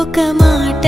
ఒక మాట